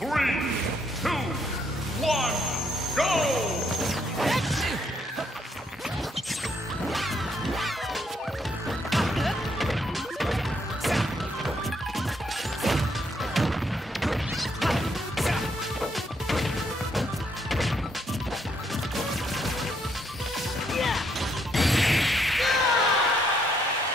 three,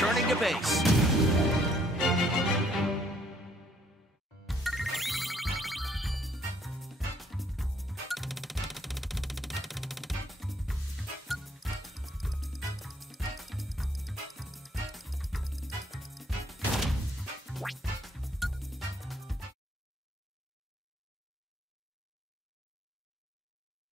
returning to base.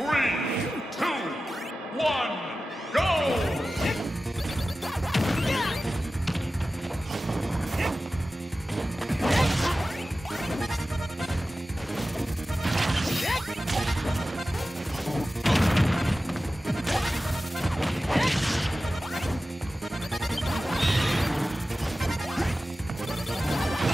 three,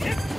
Get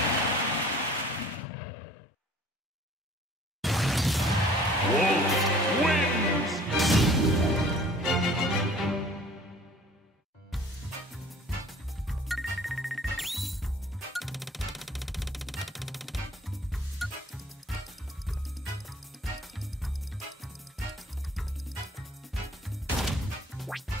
What?